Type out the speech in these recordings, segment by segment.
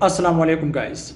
Assalamu alaikum guys.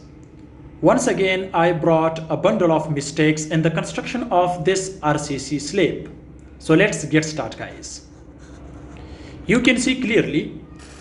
Once again I brought a bundle of mistakes in the construction of this RCC slab. So let's get started guys. You can see clearly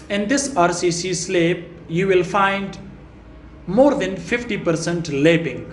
in this RCC slab you will find more than 50% lapping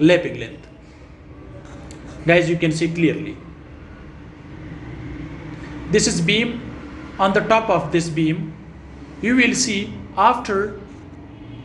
lapping length. Guys you can see clearly. This is beam on the top of this beam you will see after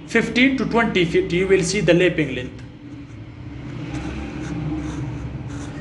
15 to 20 feet you will see the lapping length.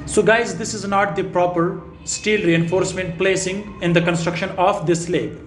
So guys this is not the proper steel reinforcement placing in the construction of this slab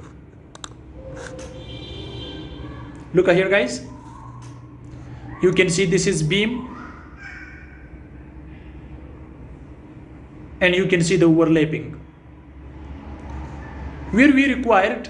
look here guys. You can see this is beam. And you can see the overlapping. Where we required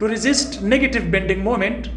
to resist negative bending moment.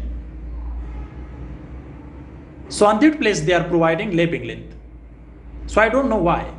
So on that place they are providing lapping length. So I don't know why.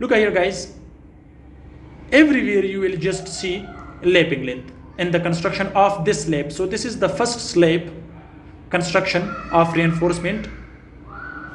Look here guys. Everywhere you will just see lapping length in the construction of this slab. So this is the first slab construction of reinforcement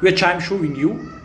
which I am showing you.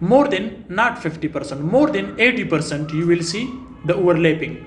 More than not 50%, more than 80% you will see the overlapping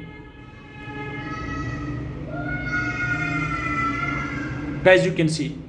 guys you can see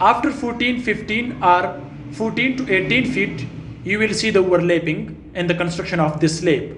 after 14 15 or 14 to 18 feet you will see the overlapping in the construction of this slab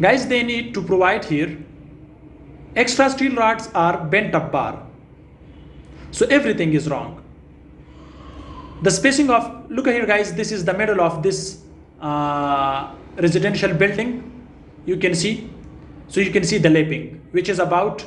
guys they need to provide here extra steel rods are bent up bar. So everything is wrong. The spacing of look here guys this is the middle of this uh, residential building. You can see so you can see the lapping which is about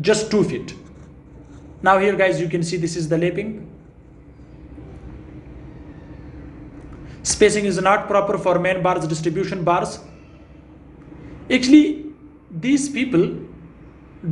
just two feet. Now here guys you can see this is the lapping spacing is not proper for main bars distribution bars. Actually these people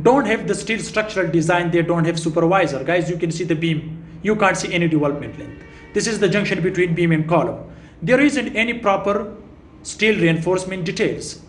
don't have the steel structural design they don't have supervisor. Guys you can see the beam. You can't see any development length. This is the junction between beam and column. There isn't any proper steel reinforcement details.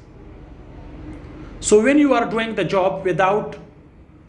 So when you are doing the job without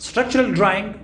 structural drawing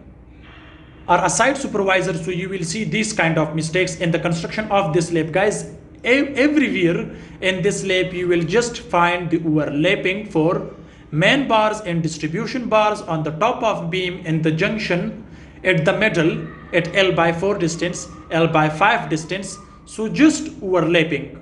or a site supervisor, so you will see these kind of mistakes in the construction of this slab. Guys, everywhere in this slab, you will just find the overlapping for main bars and distribution bars on the top of beam in the junction at the middle at L by 4 distance, L by 5 distance. So just overlapping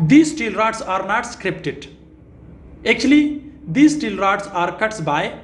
these steel rods are not scripted actually these steel rods are cut by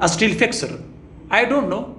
a steel fixer. I don't know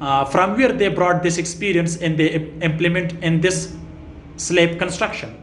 uh, from where they brought this experience and they implement in this slab construction.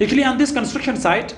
Actually on this construction site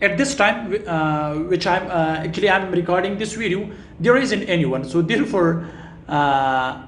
at this time uh, which i'm uh, actually i'm recording this video there isn't anyone. So therefore uh,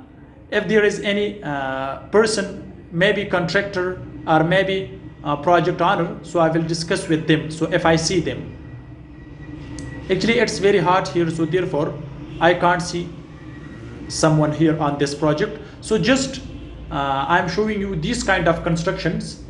if there is any uh, person maybe contractor or maybe project owner so I will discuss with them so if I see them. Actually it's very hard here so therefore I can't see someone here on this project. So just uh, I'm showing you these kind of constructions.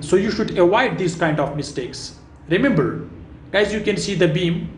So you should avoid these kind of mistakes. Remember guys you can see the beam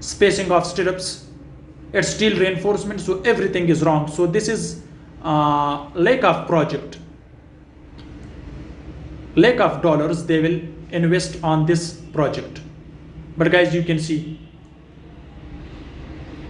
spacing of stirrups. It's steel reinforcement so everything is wrong. So this is uh, lack of project lack of dollars they will invest on this project. But guys you can see.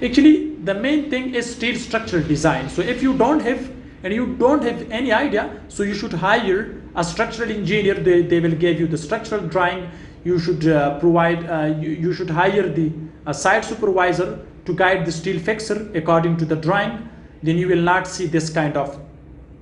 Actually the main thing is steel structural design. So if you don't have and you don't have any idea so you should hire a structural engineer. They, they will give you the structural drawing. You should uh, provide uh, you, you should hire the a site supervisor to guide the steel fixer according to the drawing then you will not see this kind of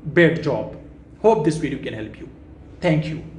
bad job. Hope this video can help you. Thank you